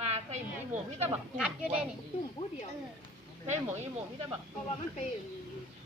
ว่าใส่หมูหมูพี่ตะบักงัดอยู่ได้นี่ตุ่มผู้เดียวเออใส่หมูอีหมูพี่ตะบักเพราะว่ามันไป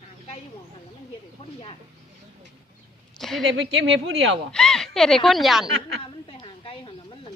ห่างไกลอยู่หม่องหันแล้วมันเฮ็ดให้คนยากสิได้ไปเก็บเห็ดผู้เดียวบ่เฮ็ดให้คนยันมันมามันไปห่างไกลหันแล้วมันมัน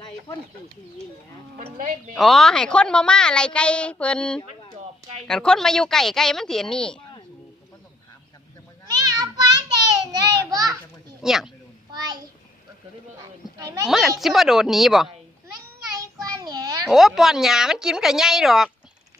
ไล่คนขี่ขี่อย่างเงี้ยมันเล็กเนี่ยอ๋อให้คนบ่มาอะไรไก่เพิ่นมันจอบไก่กันคนมาอยู่ไก่ไก่มันสิอันนี้แม่เอาไปเด่นเลยบ่หยังไปมันก็เลยบ่เอิ้นไอ้ไก่แม่มันก็สิบ่โดดหนีบ่ มันไงกว่าเนี่ย โอ้ป้อนหญ้ามันกินก็ใหญ่ดอก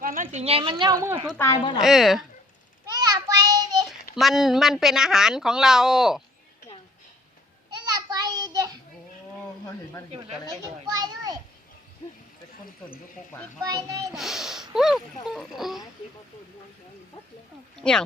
ก่อนมันสิใหญ่มันเหี่ยวมือสู้ตายบ่ล่ะเออแม่เอาไปดิมันมันเป็นอาหารของเราแม่เอาไปดิโอ้เขาเห็นมันอยู่กันไอ้แล้วที่ไปด้วยเป็นคนต้นยุคพวกบ้าที่ไปในไหนหยัง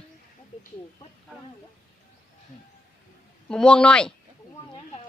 มะม่วงน้อย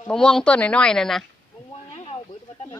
มะม่วงต้นน้อยๆนั่นนะ ม่วงยังเอาเบิดว่าแต่เป็น